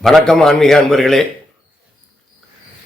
வணக்கம் ஆன்மீக அன்பர்களே.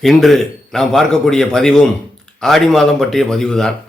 இன்று நாம் பார்க்கக்கூடிய பதிவும் ஆடி மாதம் பற்றிய பதிவு தான்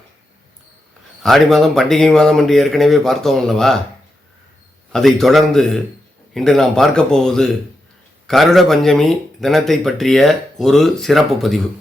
ஆடி மாதம் பண்டிகை மாதம் என்று ஏற்கனவே பார்த்தோம் அல்லவா? அதைத் தொடர்ந்து இன்று நாம் பார்க்க போவது கருட பஞ்சமி தினத்தை பற்றிய ஒரு சிறப்பு பதிவு.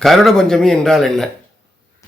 கருட பஞ்சமி என்றால் என்ன?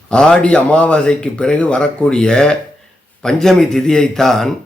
ஆடி அமாவாசைக்கு பிறகு வரக்கூடிய பஞ்சமி திதியைத்தான்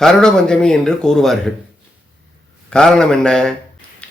கருட பஞ்சமி என்று கூறுவார்கள். காரணம் என்ன?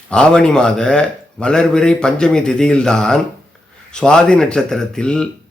ஆவணி மாத வளர்பிறை பஞ்சமி திதியில்தான் சுவாதி நட்சத்திரத்தில்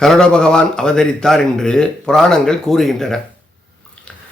கருட பகவான் அவதரித்தார் என்று புராணங்கள் கூறுகின்றன.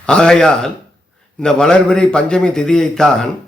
ஆகையால் இந்த வளர்பிறை பஞ்சமி திதியைத்தான்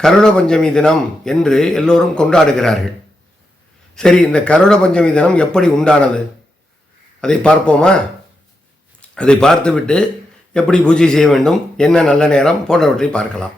கருட பஞ்சமி தினம் என்று எல்லோரும் கொண்டாடுகிறார்கள். சரி இந்த கருட பஞ்சமி தினம் எப்படி உண்டானது? அதை பார்ப்போமா? அதை பார்த்துவிட்டு எப்படி பூஜை செய்ய வேண்டும் என்ன நல்ல நேரம் போன்றவற்றை பார்க்கலாம்.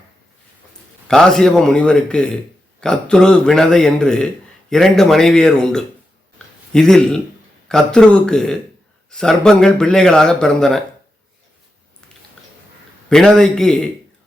காசியப முனிவருக்கு கத்ரு வினதை என்று இரண்டு மனைவியர் உண்டு. இதில் கத்ருவுக்கு சர்ப்பங்கள் பிள்ளைகளாக பிறந்தன. வினதைக்கு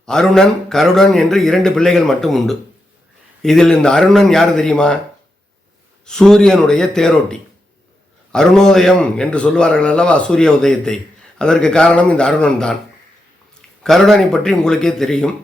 அருணன் கருடன் என்று இரண்டு பிள்ளைகள் மட்டும் உண்டு. இதில் இந்த அருணன் யார் தெரியுமா? சூரியனுடைய தேரோட்டி. அருணோதயம் என்று சொல்வார்கள் அல்லவா? சூரிய உதயத்தை. அதற்கு காரணம் இந்த அருணன் தான். கருடனை பற்றி உங்களுக்கே தெரியும்.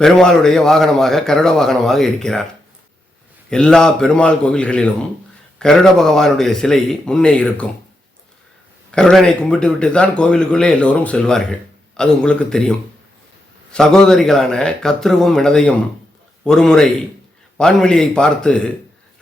பெருமாளுடைய வாகனமாக கருட வாகனமாக இருக்கிறார். எல்லா பெருமாள் கோவில்களிலும் கருட பகவானுடைய சிலை முன்னே இருக்கும். கருடனை கும்பிட்டு விட்டு தான் கோவிலுக்குள்ளே எல்லோரும் செல்வார்கள். அது உங்களுக்கு தெரியும். சகோதரிகளான கத்ருவும் வினதையும் ஒருமுறை வான்வெளியை பார்த்து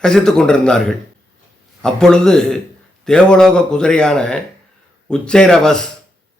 ரசித்து கொண்டிருந்தார்கள். அப்பொழுது தேவலோக குதிரையான உச்சைரவஸ்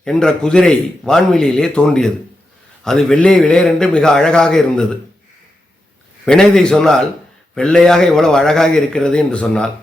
என்ற குதிரை வான்வெளியிலே தோன்றியது. அது வெள்ளை விளையரென்று மிக அழகாக இருந்தது. வினைதை சொன்னால் வெள்ளையாக இவ்வளவு அழகாக இருக்கிறது என்று சொன்னால்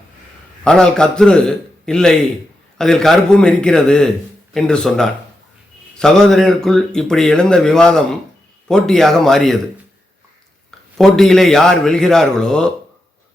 ஆனால் கத்ரு இல்லை அதில் கருப்பும் இருக்கிறது என்று சொன்னான் சகோதரருக்குள் இப்படி எழுந்த விவாதம் போட்டியாக மாறியது. போட்டியிலே யார் வெல்கிறார்களோ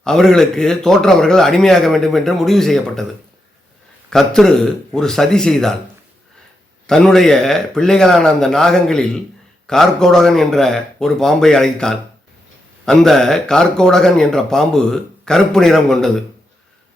அவர்களுக்கு தோற்றவர்கள் அடிமையாக வேண்டும் என்று முடிவு செய்யப்பட்டது. கத்ரு ஒரு சதி செய்தாள். தன்னுடைய பிள்ளைகளான அந்த நாகங்களில் கார்கோடகன் என்ற ஒரு பாம்பை அழைத்தாள். அந்த கார்கோடகன் என்ற பாம்பு கருப்பு நிறம் கொண்டது.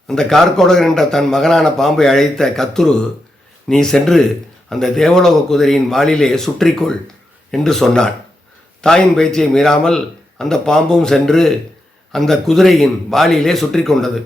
அந்த கார்கோடகன் என்ற தன் மகனான பாம்பை அழைத்த கத்துரு நீ சென்று அந்த தேவலோக குதிரையின் வாளிலே சுற்றிக்கொள் என்று சொன்னான் தாயின் பேச்சை மீறாமல் அந்த பாம்பும் சென்று அந்த குதிரையின் வாளிலே சுற்றி கொண்டது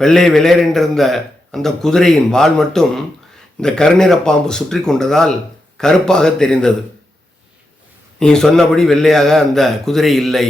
வெள்ளை வெள்ளையரென்றிருந்த அந்த குதிரையின் வால் மட்டும் இந்த கருநிற பாம்பு சுற்றி கொண்டதால் கருப்பாக தெரிந்தது. நீ சொன்னபடி வெள்ளையாக அந்த குதிரை இல்லை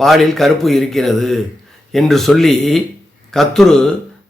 வாளில் கருப்பு இருக்கிறது என்று சொல்லி கத்துரு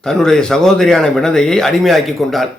தன்னுடைய சகோதரியான வினதையை அடிமையாக்கி கொண்டாள்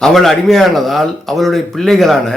அவள் அடிமையானதால் அவளுடைய பிள்ளைகளான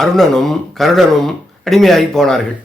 அருணனும் கருடனும் அடிமையாகி போனார்கள்.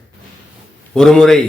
ஒருமுறை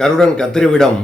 கருடன் கத்திருவிடம்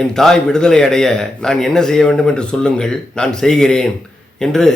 என் தாய் விடுதலை அடைய நான் என்ன செய்ய வேண்டும் என்று சொல்லுங்கள் நான் செய்கிறேன் என்று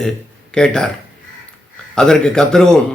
கேட்டார். அதற்கு கத்திருவும்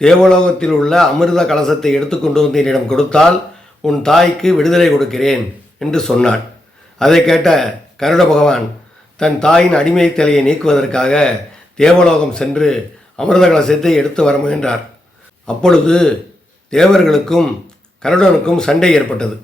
தேவலோகத்தில் உள்ள அமிர்த கலசத்தை எடுத்துக்கொண்டு வந்து என்னிடம் கொடுத்தால் உன் தாய்க்கு விடுதலை கொடுக்கிறேன் என்று சொன்னான். அதை கேட்ட கருட பகவான் தன் தாயின் அடிமை தலையை நீக்குவதற்காக தேவலோகம் சென்று அமிர்த கலசத்தை எடுத்து வர முயன்றார். அப்பொழுது தேவர்களுக்கும் கருடனுக்கும் சண்டை ஏற்பட்டது.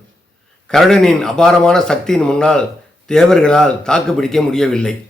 கருடனின் அபாரமான சக்தியின் முன்னால் தேவர்களால் தாக்குப்பிடிக்க முடியவில்லை.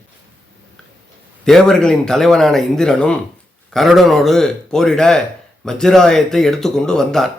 தேவர்களின் தலைவனான இந்திரனும் கருடனோடு போரிட வஜ்ராயத்தை எடுத்துக்கொண்டு வந்தான்.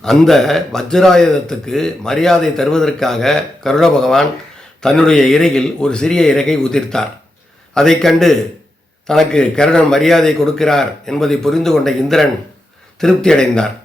அந்த வஜ்ராயுதத்துக்கு மரியாதை தருவதற்காக கருட பகவான் தன்னுடைய இறையில் ஒரு சிறிய இறகை உதிர்த்தார். அதைக் கண்டு தனக்கு கருடன் மரியாதை கொடுக்கிறார் என்பதை புரிந்து கொண்ட இந்திரன் திருப்தி அடைந்தார்.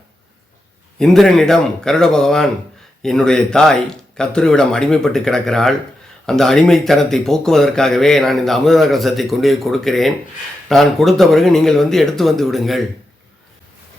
இந்திரனிடம் கருட பகவான் என்னுடைய தாய் கத்துருவிடம் அடிமைப்பட்டு கிடக்கிறாள். அந்த அடிமைத்தனத்தை போக்குவதற்காகவே நான் இந்த அமிர்த கலசத்தை கொண்டு போய் கொடுக்கிறேன். நான் கொடுத்த பிறகு நீங்கள் வந்து எடுத்து வந்து விடுங்கள்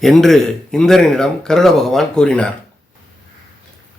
என்று இந்திரனிடம் கருட பகவான் கூறினார்.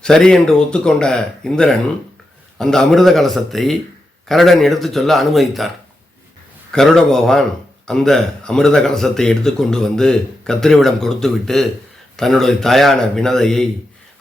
சரி என்று ஒத்துக்கொண்ட இந்திரன் அந்த அமிர்த கலசத்தை கருடன் எடுத்துச் சொல்ல அனுமதித்தார். கருட பகவான் அந்த அமிர்த கலசத்தை எடுத்துக்கொண்டு வந்து கத்திரிவிடம் கொடுத்துவிட்டு தன்னுடைய தாயான வினதையை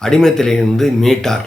அடிமத்திலிருந்து மீட்டார்.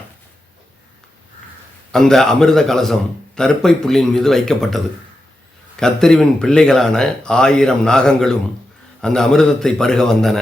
அந்த அமிர்த கலசம் தருப்பை புள்ளின் மீது வைக்கப்பட்டது. கத்திரிவின் பிள்ளைகளான ஆயிரம் நாகங்களும் அந்த அமிர்தத்தை பருக வந்தன.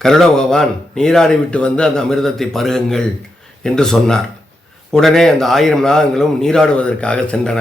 கருட பகவான் நீராடி விட்டு வந்து அந்த அமிர்தத்தை பருகுங்கள் என்று சொன்னார். உடனே அந்த ஆயிரம் நாகங்களும் நீராடுவதற்காக சென்றன.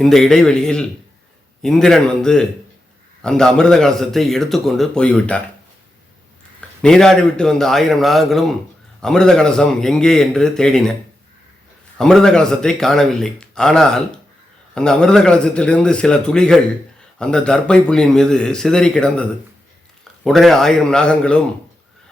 இந்த இடைவெளியில் இந்திரன் வந்து அந்த அமிர்த கலசத்தை எடுத்துக்கொண்டு போய்விட்டார். நீராடி விட்டு வந்த ஆயிரம் நாகங்களும் அமிர்த கலசம் எங்கே என்று தேடின. அமிர்த கலசத்தை காணவில்லை. ஆனால் அந்த அமிர்த கலசத்திலிருந்து சில துளிகள் அந்த தர்ப்பை புள்ளியின் மீது சிதறி கிடந்தது. உடனே ஆயிரம் நாகங்களும்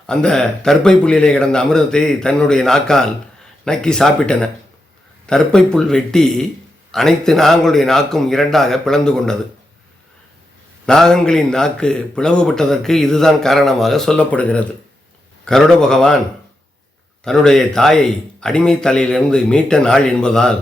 அந்த தர்ப்பை புள்ளியிலே கிடந்த அமிர்தத்தை தன்னுடைய நாக்கால் நக்கி சாப்பிட்டன. தர்ப்பை புல் வெட்டி அனைத்து நாகங்களுடைய நாக்கும் இரண்டாக பிளந்து கொண்டது. நாகங்களின் நாக்கு பிளவுபட்டதற்கு இதுதான் காரணமாக சொல்லப்படுகிறது. கருட பகவான் தன்னுடைய தாயை அடிமை தலையிலிருந்து மீட்ட நாள் என்பதால்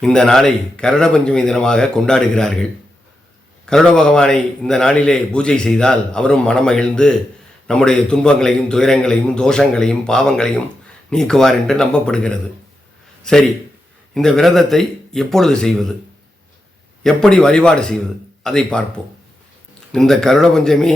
இந்த நாளை கருட பஞ்சமி தினமாக கொண்டாடுகிறார்கள். கருட பகவானை இந்த நாளிலே பூஜை செய்தால் அவரும் மனமகிழ்ந்து நம்முடைய துன்பங்களையும் துயரங்களையும் தோஷங்களையும் பாவங்களையும் நீக்குவார் என்று நம்பப்படுகிறது. சரி இந்த விரதத்தை எப்பொழுது செய்வது? எப்படி வழிபாடு செய்வது? அதை பார்ப்போம். இந்த கருட பஞ்சமி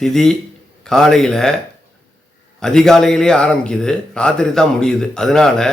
திதி காலையில் அதிகாலையிலே ஆரம்பிக்குது. ராத்திரி தான் முடியுது. அதனால்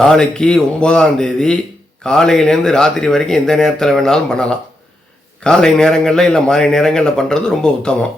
நாளைக்கு ஒன்பதாம் தேதி காலையிலேருந்து ராத்திரி வரைக்கும் எந்த நேரத்தில் வேணாலும் பண்ணலாம். காலை நேரங்களில் இல்லை மாலை நேரங்களில் பண்ணுறது ரொம்ப உத்தமம்.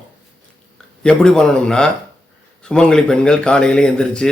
எப்படி பண்ணணும்னா சுமங்கலி பெண்கள் காலையில் எந்திரிச்சு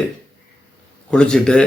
குளிச்சுட்டு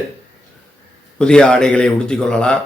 புதிய ஆடைகளை உடுத்தி கொள்ளலாம்.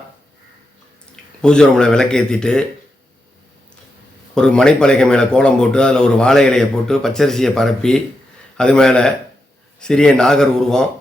பூஜை ரூமில் விளக்கேற்றிட்டு ஒரு மணிப்பலகை மேலே கோலம் போட்டு அதில் ஒரு வாழை இலையை போட்டு பச்சரிசியை பரப்பி அது மேலே சிறிய நாகர் உருவம்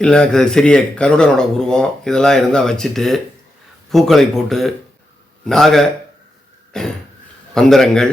இல்லை க- சிறிய கருடனோட உருவம் இதெல்லாம் இருந்தால் வச்சுட்டு பூக்களை போட்டு நாக மந்திரங்கள்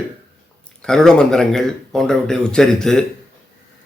கருட மந்திரங்கள் போன்றவற்றை உச்சரித்து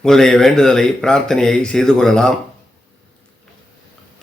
உங்களுடைய வேண்டுதலை பிரார்த்தனையை செய்து கொள்ளலாம்.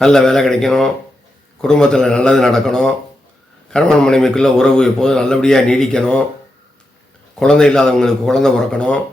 நல்ல வேலை கிடைக்கணும். குடும்பத்தில் நல்லது நடக்கணும். கணவன் மனைவிக்குள்ளே உறவு எப்போதும் நல்லபடியாக நீடிக்கணும். குழந்தை இல்லாதவங்களுக்கு குழந்தை பிறக்கணும்.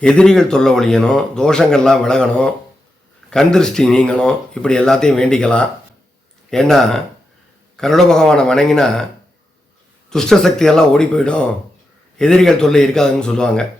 எதிரிகள் தொல்லை ஒழியணும். தோஷங்கள்லாம் விலகணும். கண் திருஷ்டி நீங்கணும். இப்படி எல்லாத்தையும் வேண்டிக்கலாம். ஏன்னா கருட பகவானை வணங்கினா துஷ்ட சக்தியெல்லாம் ஓடி போயிடும். எதிரிகள் தொல்லை இருக்காதுன்னு சொல்லுவாங்க.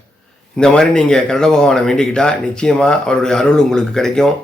இந்த மாதிரி நீங்கள் கருட பகவானை வேண்டிக்கிட்டால் நிச்சயமாக அவருடைய அருள் உங்களுக்கு கிடைக்கும்.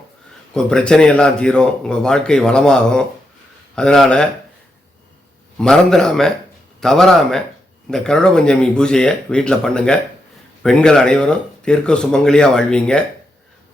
உங்கள் பிரச்சனையெல்லாம் தீரும். உங்கள் வாழ்க்கை வளமாகும். அதனால் மறந்துடாமல் தவறாமல் இந்த கருட பஞ்சமி பூஜையை வீட்டில் பண்ணுங்கள் பெண்கள் அனைவரும் தீர்க்க சுமங்கலியாக வாழ்வீங்க.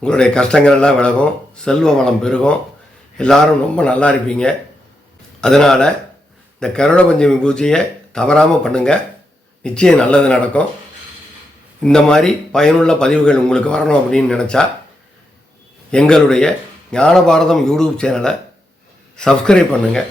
உங்களுடைய கஷ்டங்கள் எல்லாம் விலகும் செல்வ வளம் பெருகும். எல்லாரும் ரொம்ப நல்லா இருப்பீங்க. அதனால் இந்த கருட பஞ்சமி பூஜையை தவறாமல் பண்ணுங்கள் நிச்சயம் நல்லது நடக்கும். இந்த மாதிரி பயனுள்ள பதிவுகள் உங்களுக்கு வரணும் அப்படின்னு நினச்சா எங்களுடைய ஞான பாரதம் யூடியூப் சேனலை சப்ஸ்கிரைப் பண்ணுங்கள்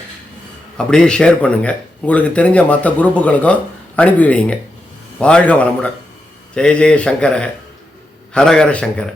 அப்படியே ஷேர் பண்ணுங்கள் உங்களுக்கு தெரிஞ்ச மற்ற குரூப்புகளுக்கும் அனுப்பி வைங்க வாழ்க வளமுடன். ஜெய ஜெய சங்கர. ஹரஹர சங்கர.